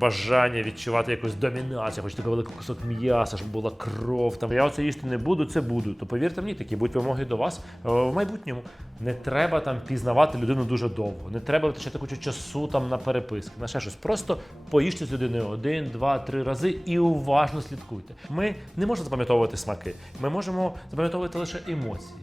бажання відчувати якусь домінацію, хоч такий великий кусок м'яса, щоб була кров. Там я оце їсти не буду, це буду. То повірте мені, такі будуть вимоги до вас е, в майбутньому. Не треба там пізнавати людину дуже довго. Не треба витрачати кучу часу там на переписки, на ще щось. Просто поїжте з людиною один, два, три рази і уважно слідкуйте. Ми не можемо запам'ятовувати смаки. Ми можемо запам'ятовувати лише емоції.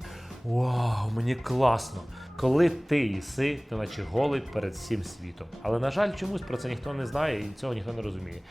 Вау, мені класно! Коли ти їси, ти наче голий перед всім світом. Але на жаль, чомусь про це ніхто не знає і цього ніхто не розуміє.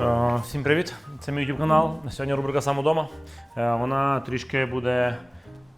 Е, Всім привіт! Це мій YouTube канал. Сьогодні рубрика сам удома. Е, Вона трішки буде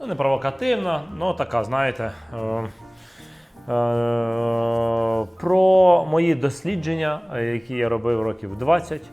ну, не провокативна, але така, знаєте. е, Про мої дослідження, які я робив років 20, е,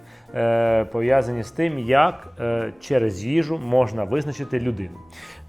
пов'язані з тим, як е, через їжу можна визначити людину.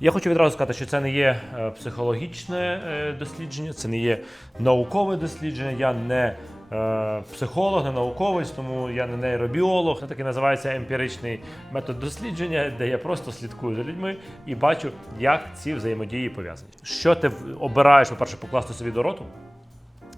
Я хочу відразу сказати, що це не є е, психологічне е, дослідження, це не є наукове дослідження. Я не е, психолог, не науковець, тому я не нейробіолог. Це таки називається емпіричний метод дослідження, де я просто слідкую за людьми і бачу, як ці взаємодії пов'язані. Що ти обираєш, по-перше, покласти собі до роту,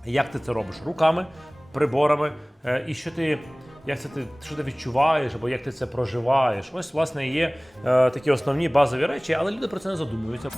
як ти це робиш руками, приборами, е, і що ти. Як це ти що ти відчуваєш, або як ти це проживаєш? Ось, власне, є е, такі основні базові речі, але люди про це не задумуються.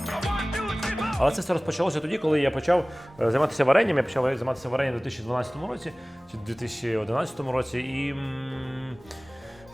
Але це все розпочалося тоді, коли я почав е, займатися варенням. Я почав займатися варенням у 2012 році чи 2011 році. І м,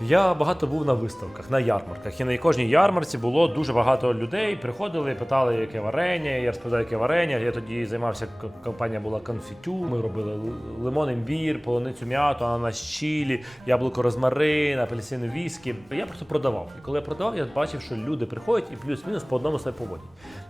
я багато був на виставках, на ярмарках. І на кожній ярмарці було дуже багато людей. Приходили, питали, яке варення. Я розповідав, яке варення. Я тоді займався компанія була конфітю. Ми робили лимон імбір, полуницю м'яту, ананас чілі, яблуко розмарин, апельсин віскі. Я просто продавав. І коли я продавав, я бачив, що люди приходять і плюс-мінус по одному себе поводять.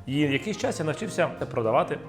І якийсь час я навчився продавати.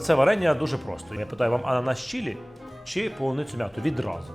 Це варення дуже просто. Я питаю вам ананас чілі чи полуницю м'яту відразу.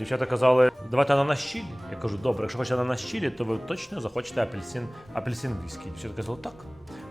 Дівчата казали, давайте на нащілі. Я кажу, добре, якщо хочете на чілі, то ви точно захочете апельсин, апельсин віскі. Дівчата казали, так.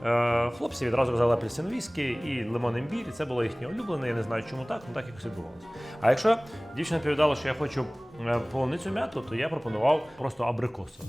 Е, хлопці відразу казали апельсин віскі і лимон імбір, і це було їхнє улюблене. Я не знаю, чому так, але так якось відбувалося. А якщо дівчина відповідала, що я хочу е, полуницю м'яту, то я пропонував просто абрикосу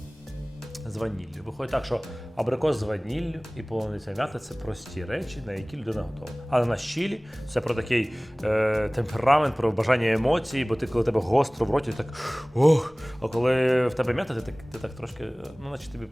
з ваніллю. Виходить так, що абрикос з ваніллю і полуниця м'ята це прості речі, на які людина готова. А на щілі це про такий е, темперамент, про бажання емоцій, бо ти, коли тебе гостро в роті, так ох. А коли в тебе м'ята, ти так, ти так трошки, е, ну, наче тобі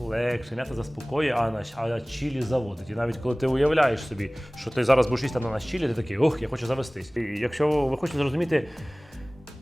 легше, м'ята заспокоює, а на а чілі заводить. І навіть коли ти уявляєш собі, що ти зараз будеш їсти на чілі, ти такий, ох, я хочу завестись. І якщо ви хочете зрозуміти,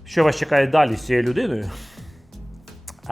що вас чекає далі з цією людиною.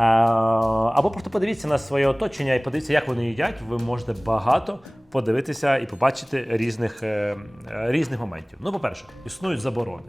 Або просто подивіться на своє оточення і подивіться, як вони їдять. Ви можете багато подивитися і побачити різних, е, різних моментів. Ну, по-перше, існують заборони.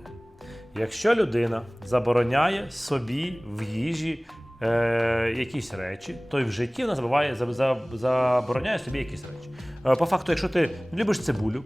Якщо людина забороняє собі в їжі е, якісь речі, то й в житті вона забуває, за- за- забороняє собі якісь речі. Е, по факту, якщо ти не любиш цибулю,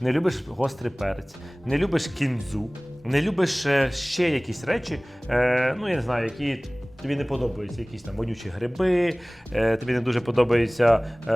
не любиш гострий перець, не любиш кінзу, не любиш е, ще якісь речі, е, ну я не знаю, які тобі не подобаються якісь там вонючі гриби, е, тобі не дуже подобається е,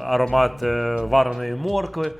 аромат е, вареної моркви,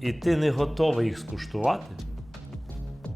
і ти не готовий їх скуштувати.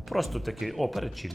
Просто такий, о, перед чилі.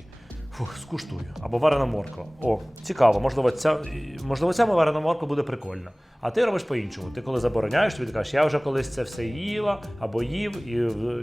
Фух, скуштую. Або варена морква. О, цікаво, можливо, ця, можливо, ця варена морква буде прикольна. А ти робиш по-іншому. Ти коли забороняєш, тобі ти кажеш, я вже колись це все їла або їв і,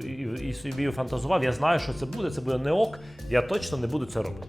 і, і собі фантазував, я знаю, що це буде, це буде не ок, я точно не буду це робити.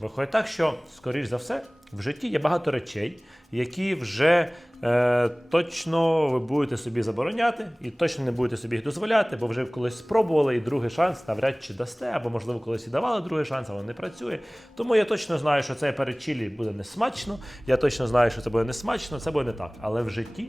Виходить так, що, скоріш за все, в житті є багато речей, які вже е, точно ви будете собі забороняти і точно не будете собі їх дозволяти, бо вже колись спробували і другий шанс навряд чи дасте, або, можливо, колись і давали другий шанс, а воно не працює. Тому я точно знаю, що це перед чилі буде несмачно, я точно знаю, що це буде несмачно, це буде не так. Але в житті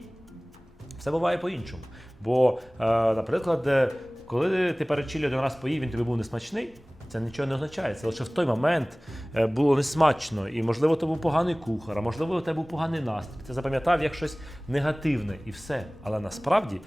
все буває по-іншому. Бо, е, наприклад, е, коли ти перед чилі один раз поїв, він тобі був несмачний. Це нічого не означає. Це лише в той момент е, було несмачно, і можливо, то був поганий кухар, а можливо, у тебе був поганий настрій. Ти запам'ятав як щось негативне і все. Але насправді, е,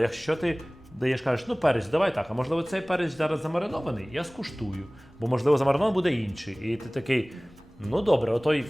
якщо ти даєш, кажеш, ну перець, давай так, а можливо, цей перець зараз замаринований, я скуштую, бо можливо замаринований буде інший. І ти такий, ну добре, отой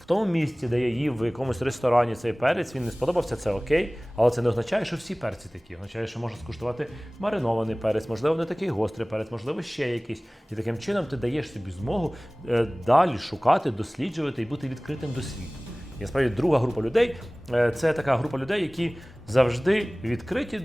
в тому місці, де я їв в якомусь ресторані цей перець, він не сподобався, це окей. Але це не означає, що всі перці такі. Означає, що можна скуштувати маринований перець, можливо, не такий гострий перець, можливо, ще якийсь. І таким чином ти даєш собі змогу е, далі шукати, досліджувати і бути відкритим до світу. Є справді друга група людей. Е, Це така група людей, які завжди відкриті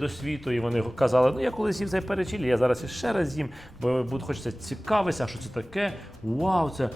до, світу. І вони казали, ну я колись їв цей перечіль, я зараз ще раз їм, бо хочеться цікавитися, що це таке. Вау, це.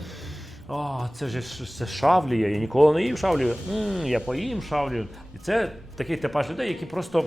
А, це ж це шавлія. Я ніколи не їв шавлію. м я поїм шавлію. І це такий типаж людей, які просто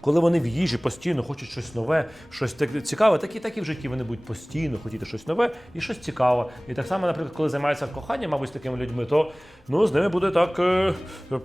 коли вони в їжі постійно хочуть щось нове, щось таке цікаве, так і так і в житті вони будуть постійно хотіти щось нове і щось цікаве. І так само, наприклад, коли займаються коханням, мабуть, з такими людьми, то ну з ними буде так е,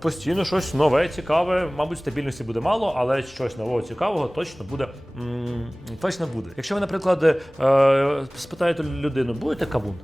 постійно щось нове, цікаве. Мабуть, стабільності буде мало, але щось нового цікавого точно буде. м, точно буде. Якщо ви, наприклад, е, спитаєте людину, будете кавун?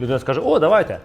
Людина скаже: О, давайте.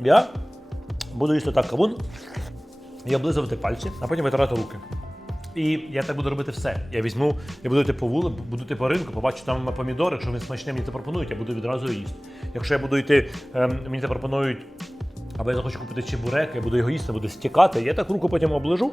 Я буду їсти так кавун, і облизувати пальці, а потім витирати руки. І я так буду робити все. Я візьму, я буду йти по вулиці, буду йти по ринку, побачу там помідори, якщо він смачний, мені це пропонують, я буду відразу їсти. Якщо я буду йти, ем, мені це пропонують, або я захочу купити чебурек, я буду його їсти, буду стікати, я так руку потім оближу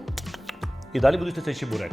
і далі буду їсти цей чебурек.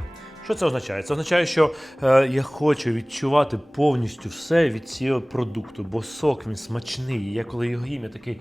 Що це означає? Це означає, що е, я хочу відчувати повністю все від цього продукту, бо сок він смачний. І я коли його їм, я такий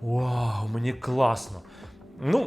вау, мені класно. Ну,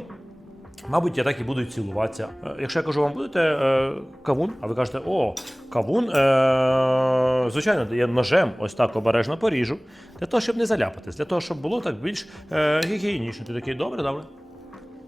Мабуть, я так і буду цілуватися. Е, Якщо я кажу, вам будете е, кавун, а ви кажете, о, кавун, е, звичайно, я ножем ось так обережно поріжу, для того, щоб не заляпатись, для того, щоб було так більш е, гігієнічно. Ти такий, добре, добре.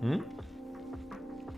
М?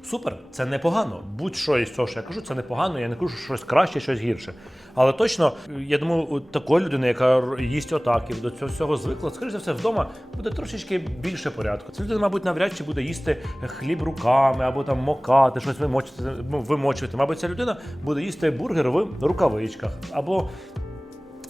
Супер, це непогано. Будь-що із цього, що я кажу, це непогано. Я не кажу, що щось краще, щось гірше. Але точно, я думаю, такої людини, яка їсть отак і до цього всього звикла, скоріш за все, вдома буде трошечки більше порядку. Ця людина, мабуть, навряд чи буде їсти хліб руками або там мокати, щось вимочити, ну, вимочувати. Мабуть, ця людина буде їсти бургер в рукавичках або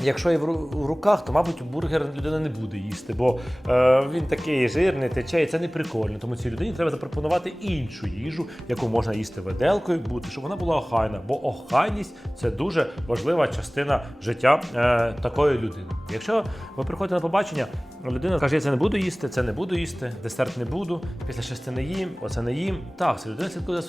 Якщо і в руках, то мабуть бургер людина не буде їсти, бо е, він такий жирний, тече, і це не прикольно. Тому цій людині треба запропонувати іншу їжу, яку можна їсти виделкою, бути, щоб вона була охайна. Бо охайність це дуже важлива частина життя е, такої людини. Якщо ви приходите на побачення, людина каже, я це не буду їсти, це не буду їсти, десерт не буду, після шести не їм, оце не їм. Так, людина слідкує за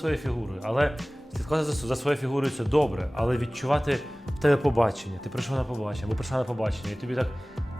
своєю фігурою, але слідкувати за, за своєю фігурою це добре, але відчувати в тебе побачення. Ти прийшов на побачення, або прийшла на побачення, і тобі так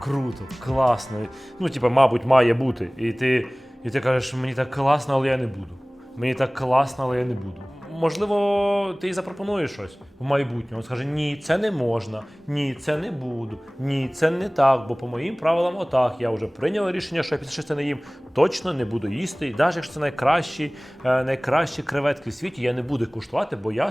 круто, класно. Ну, типа, мабуть, має бути. І ти, і ти кажеш, мені так класно, але я не буду. Мені так класно, але я не буду. Можливо, ти запропонуєш щось в майбутньому. Скаже, ні, це не можна, ні, це не буду, ні, це не так, бо по моїм правилам отак. Я вже прийняла рішення, що я після шести не їм точно не буду їсти. І навіть якщо це найкращі, е, найкращі креветки в світі, я не буду куштувати, бо я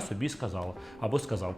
собі сказала або сказав.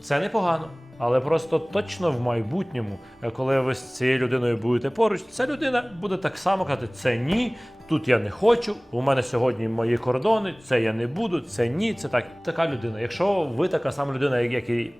Це непогано. Але просто точно в майбутньому, е, коли ви з цією людиною будете поруч, ця людина буде так само казати: це ні, тут я не хочу. У мене сьогодні мої кордони, це я не буду, це ні, це так. Така людина. Якщо ви така сама людина, як- і,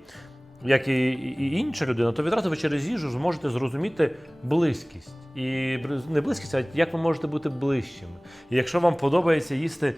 як і, і- інша людина, то відразу ви через їжу зможете зрозуміти близькість. І не близькість, а як ви можете бути ближчими. І якщо вам подобається їсти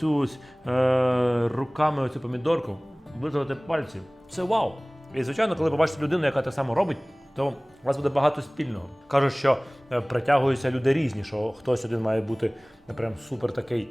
цю ось, е, руками оцю помідорку, облизувати пальці, це вау. І звичайно, коли побачите людину, яка так само робить, то у вас буде багато спільного. Кажуть, що е, притягуються люди різні, що хтось один має бути прям супер такий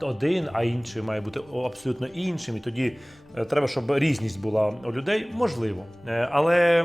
один, а інший має бути абсолютно іншим. І тоді е, треба, щоб різність була у людей, можливо. Е, Але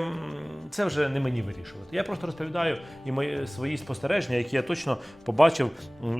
це вже не мені вирішувати. Я просто розповідаю і мої свої спостереження, які я точно побачив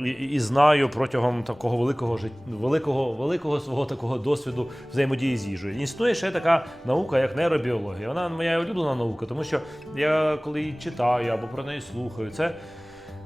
і, і- знаю протягом такого великого життя, великого, великого свого такого досвіду взаємодії з їжею. Існує ще така наука, як нейробіологія. Вона моя улюблена наука, тому що я коли її читаю або про неї слухаю, це.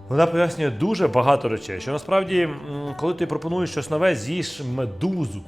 Вона пояснює дуже багато речей. Що насправді, коли ти пропонуєш щось нове, з'їж медузу.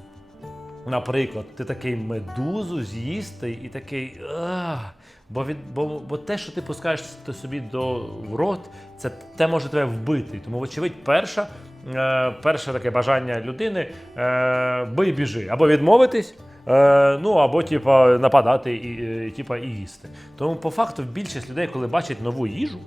Наприклад, ти такий медузу з'їсти і такий. «Ах». Бо, від, бо, бо те, що ти пускаєш собі до в рот, це те може тебе вбити. Тому, вочевидь, перша, е, перше таке бажання людини е, бий біжи. Або відмовитись, е, ну або типа, нападати і, е, типа, і їсти. Тому, по факту, більшість людей, коли бачать нову їжу,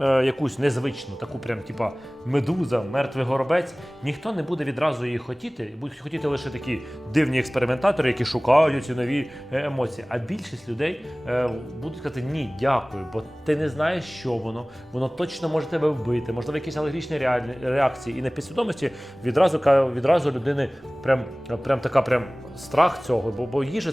е, якусь незвичну, таку прям типа медуза, мертвий горобець, ніхто не буде відразу її хотіти. Будуть хотіти лише такі дивні експериментатори, які шукають ці нові е, емоції. А більшість людей е, будуть казати ні, дякую, бо ти не знаєш, що воно. Воно точно може тебе вбити, можливо, якісь алергічні реакції. І на підсвідомості відразу відразу людини прям, прям така прям страх цього. Бо, бо їжа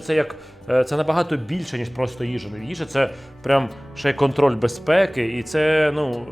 це як е, це набагато більше, ніж просто їжа. Їжа це прям ще й контроль безпеки, і це ну.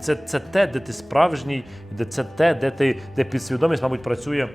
Це, це те, де ти справжній, де це те, де ти де підсвідомість, мабуть, працює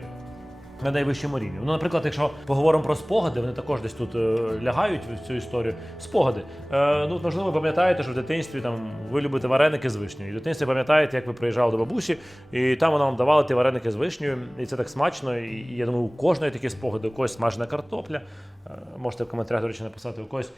на найвищому рівні. Ну, наприклад, якщо поговоримо про спогади, вони також десь тут е, лягають в цю історію. Спогади. Е, ну, можливо, ви пам'ятаєте, що в дитинстві там ви любите вареники з вишнею. І в дитинстві пам'ятаєте, як ви приїжджали до бабусі, і там вона вам давала ті вареники з вишнею, і це так смачно. І, я думаю, у кожної такі спогади, у когось смажена картопля. Е, можете в коментарях, до речі, написати, у когось,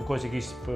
у когось якісь е,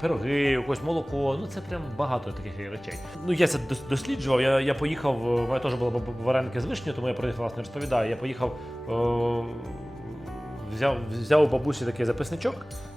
пироги, у когось молоко. Ну це прям багато таких речей. Ну я це дос- досліджував. Я, я поїхав, е, у мене теж були вареники з вишнею, тому я про них власне розповідаю. Я поїхав. е, Взяв, взяв у бабусі такий записничок,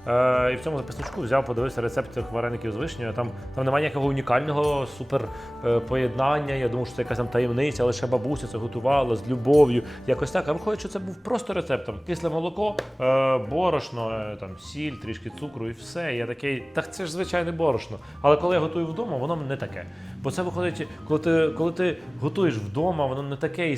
е, і в цьому записничку взяв, подивився рецепт цих вареників з вишнею. Там, там немає ніякого унікального супер е, поєднання. Я думав, що це якась там таємниця, лише бабуся це готувала з любов'ю. Якось так. А виходить, що це був просто рецепт. Там, кисле молоко, е, борошно, е, там, сіль, трішки цукру і все. Я такий, так це ж звичайне борошно. Але коли я готую вдома, воно не таке. Бо це виходить, коли ти, коли ти готуєш вдома, воно не таке, і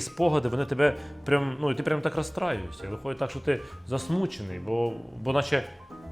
спогади, вони тебе прям, ну, ти прям так розстраюєшся. Виходить так, що ти засмучений, бо, бо наче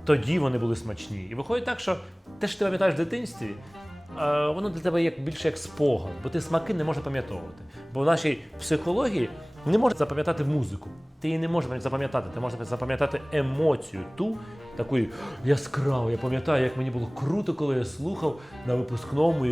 тоді вони були смачні. І виходить так, що те, що ти пам'ятаєш в дитинстві, е, воно для тебе як більше як спогад, бо ти смаки не можеш пам'ятовувати. Бо в нашій психології не можеш запам'ятати музику. Ти її не можеш запам'ятати. Ти можеш запам'ятати емоцію ту, таку яскраву. Я пам'ятаю, як мені було круто, коли я слухав на випускному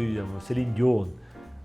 Селін Діон.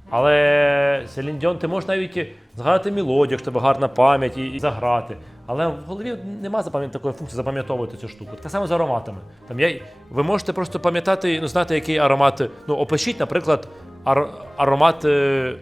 Але Селін Діон, ти можеш навіть згадати мелодію, якщо тебе гарна пам'ять і, і заграти. Але в голові нема такої функції запам'ятовувати цю штуку. Так само з ароматами. Там я, ви можете просто пам'ятати, ну знати, який аромат. Ну, опишіть, наприклад, ар, аромат е,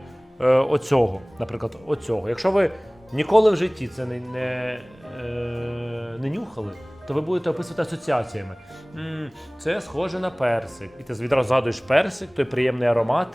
оцього. Наприклад, оцього. Якщо ви ніколи в житті це не, не, е, не нюхали, то ви будете описувати асоціаціями. м це схоже на персик. І ти відразу згадуєш персик, той приємний аромат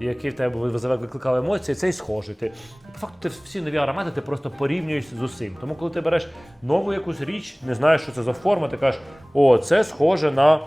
який в тебе викликав емоції, цей схожий. Ти по факту ти всі нові аромати ти просто порівнюєш з усім. Тому, коли ти береш нову якусь річ, не знаєш, що це за форма, ти кажеш, о, це схоже на.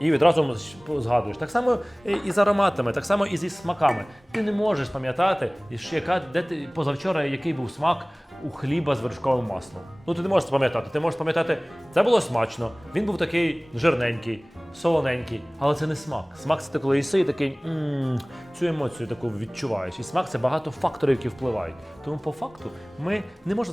І відразу згадуєш. Так само і з ароматами, так само і зі смаками. Ти не можеш пам'ятати, яка, де ти позавчора який був смак у хліба з вершковим маслом. Ну ти не можеш пам'ятати. Ти можеш пам'ятати, це було смачно. Він був такий жирненький, солоненький, але це не смак. Смак це ти коли їси і такий м цю емоцію таку відчуваєш. І смак це багато факторів, які впливають. Тому по факту ми не можемо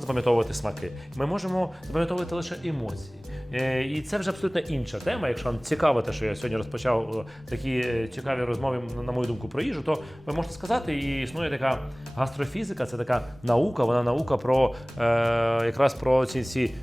запам'ятовувати смаки. Ми можемо запам'ятовувати лише емоції. Е, І це вже абсолютно інша тема. Якщо вам цікаво, те, що я сььогодні розпочав е, такі е, цікаві розмови, на мою думку, про їжу, то ви можете сказати, і існує така гастрофізика, це така наука, вона наука про е, якраз про ці, ці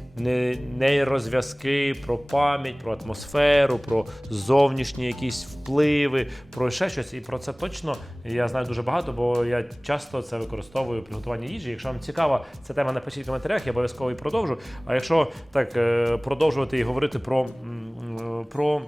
нейрозв'язки, про пам'ять, про атмосферу, про зовнішні якісь впливи, про ще щось. І про це точно я знаю дуже багато, бо я часто це використовую при готуванні їжі. Якщо вам цікава ця тема, напишіть в коментарях, я обов'язково і продовжу. А якщо так е, продовжувати і говорити про, е, про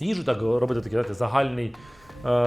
їжу, так робити такий знаєте, загальний.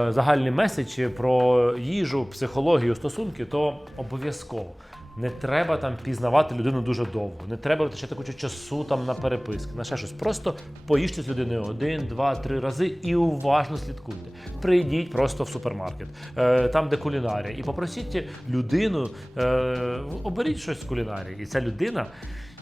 Загальний меседж про їжу, психологію, стосунки, то обов'язково не треба там пізнавати людину дуже довго, не треба витрачати кучу часу там на переписки, на ще щось. Просто поїжджте з людиною один, два, три рази і уважно слідкуйте. Прийдіть просто в супермаркет, е, там, де кулінарія, і попросіть людину, е, оберіть щось з кулінарії. І ця людина.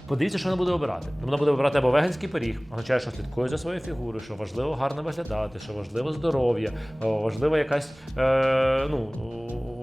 Подивіться, що вона буде обирати. Вона буде обирати або веганський пиріг, означає, що слідкує за своєю фігурою, що важливо гарно виглядати, що важливо здоров'я, о, важлива якась е, ну,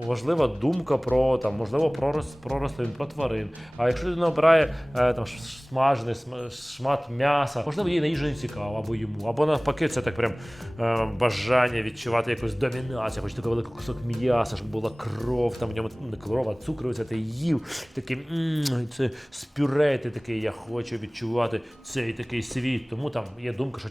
важлива думка про там, можливо, про, рос- про рослин, про тварин. А якщо людина обирає е, там смажений см- шмат м'яса, можливо, їй на їжу не цікаво, або йому, або навпаки, це так прям е, бажання відчувати якусь домінацію, хоч такий великий кусок м'яса, щоб була кров, там в ньому не кров, а цукровиця, ти їв, такий «М, це з пюре, ти такий, я хочу відчувати цей такий світ. Тому там є думка, що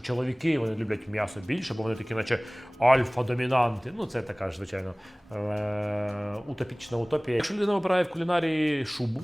чоловіки вони люблять м'ясо більше, бо вони такі, наче альфа-домінанти. Ну, це така ж, звичайно, е- утопічна утопія. Якщо людина обирає в кулінарії шубу,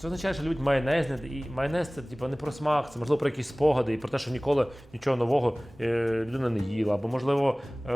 Це означає, що люблять майонез, не- і майонез це типу, не про смак, це можливо про якісь спогади і про те, що ніколи нічого нового е, людина не їла. Або, можливо, е,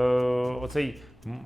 оцей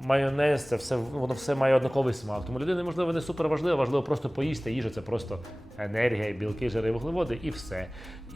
майонез, це все воно все має однаковий смак. Тому людина, можливо, не супер важливо, важливо просто поїсти. Їжа це просто енергія, білки, жири, вуглеводи і все.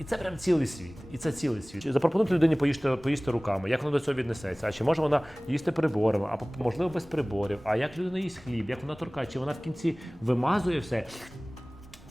І це прям цілий світ. І це цілий світ. Запропонуйте людині поїсти, поїсти руками, як вона до цього віднесеться. А чи може вона їсти приборами, або можливо без приборів. А як людина їсть хліб, як вона торкає, чи вона в кінці вимазує все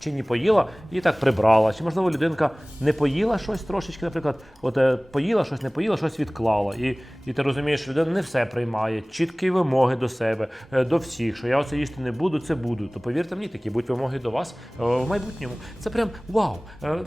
чи не поїла і так прибрала. Чи можливо людинка не поїла щось трошечки, наприклад, от е, поїла щось, не поїла, щось відклала. І, і ти розумієш, людина не все приймає, чіткі вимоги до себе, е, до всіх, що я оце їсти не буду, це буду. То повірте мені, такі будуть вимоги до вас е, в майбутньому. Це прям вау.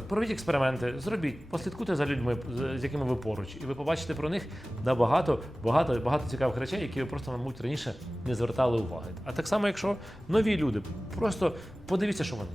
Проведіть експерименти, зробіть, послідкуйте за людьми, з- якими ви поруч, і ви побачите про них набагато багато, багато цікавих речей, які ви просто, мабуть, раніше не звертали уваги. А так само, якщо нові люди, просто подивіться, що вони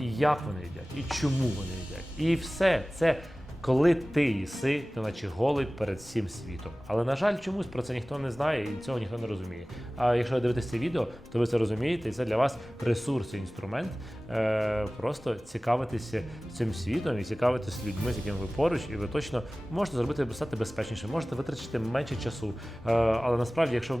і як вони їдять, і чому вони їдять. І все це. Коли ти їси, ти наче голий перед всім світом. Але на жаль, чомусь про це ніхто не знає і цього ніхто не розуміє. А якщо ви дивитесь це відео, то ви це розумієте, і це для вас ресурс інструмент. Е, просто цікавитися цим світом і цікавитись людьми, з якими ви поруч, і ви точно можете зробити стати безпечніше, можете витрачити менше часу. Е, але насправді, якщо ви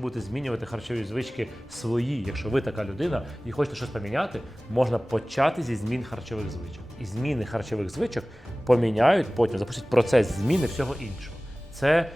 будете змінювати харчові звички свої, якщо ви така людина і хочете щось поміняти, можна почати зі змін харчових звичок. І зміни харчових звичок поміняють запустять процес зміни всього іншого. Це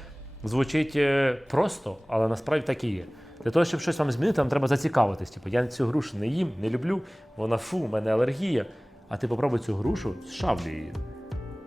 звучить е, просто, але насправді так і є. Для того, щоб щось вам змінити, вам треба зацікавитись. Типу, я цю грушу не їм, не люблю, вона фу, в мене алергія. А ти попробуй цю грушу з шаблею.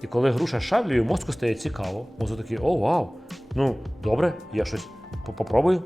І коли груша шаблею, мозку стає цікаво. Мозок такий, о, вау! Ну, добре, я щось попробую.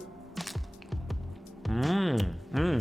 Мм, мм.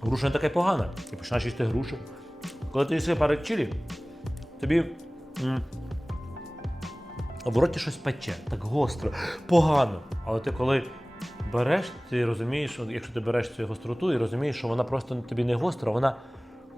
Груша не така погана. І починаєш їсти грушу. Коли ти їси пари чилі, тобі в роті щось пече, так гостро, погано. Але ти коли береш, ти розумієш, якщо ти береш цю гостроту і розумієш, що вона просто тобі не гостра, вона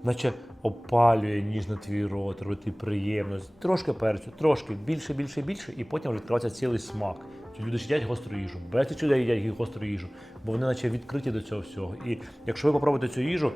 наче опалює ніжно твій рот, роти приємно. Трошки перцю, трошки більше, більше, більше, і потім відкривається цілий смак. Люди ж їдять гостру їжу, безліч людей їдять гостру їжу, бо вони наче відкриті до цього всього. І якщо ви попробуєте цю їжу,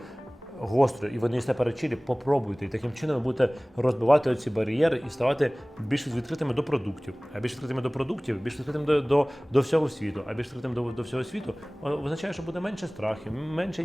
гостро, і ви не перед попробуйте. І таким чином ви будете розбивати оці бар'єри і ставати більш відкритими до продуктів. А більш відкритими до продуктів, більш відкритими до, до, до всього світу. А більш відкритим до, до всього світу означає, що буде менше страхів, менше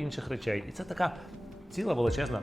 інших речей. І це така ціла величезна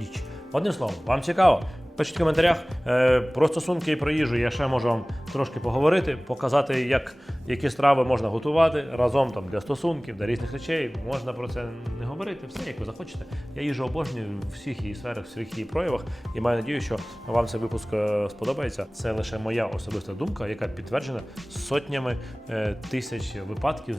річ. Одним словом, вам цікаво? Пишіть в коментарях е, про стосунки і про їжу. Я ще можу вам трошки поговорити, показати, як, які страви можна готувати разом там для стосунків, для різних речей. Можна про це не говорити, все як ви захочете. Я їжу обожнюю в всіх її сферах, в всіх її проявах і маю надію, що вам цей випуск е, сподобається. Це лише моя особиста думка, яка підтверджена сотнями е, тисяч випадків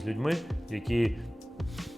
з людьми, які,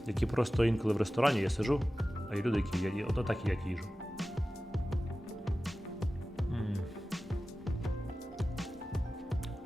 які просто інколи в ресторані я сижу, а є люди, які я так їдять їжу.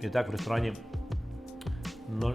І так в ресторані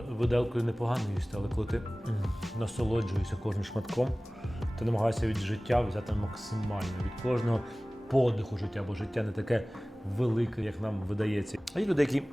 виделкою непогано їсти, але коли ти насолоджуєшся кожним шматком, ти намагаєшся від життя взяти максимально від кожного подиху життя, бо життя не таке велике, як нам видається. А є люди, які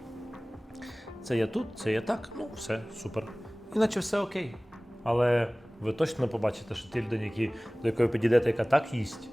це я тут, це я так, ну все, супер. Іначе все окей. Але ви точно побачите, що ті людині, які, до якої підійдете, яка так їсть,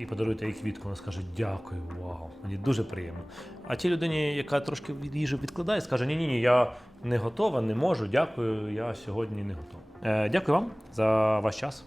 і подаруєте їй квітку, вона скаже дякую, вау, мені дуже приємно. А тій людині, яка трошки від їжу відкладає, скаже: ні, ні, ні, я не готова, не можу, дякую, я сьогодні не готова. Е, дякую вам за ваш час.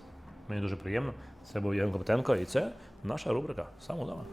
Мені дуже приємно. Це був Ян Коптенко, і це наша рубрика Сам удома.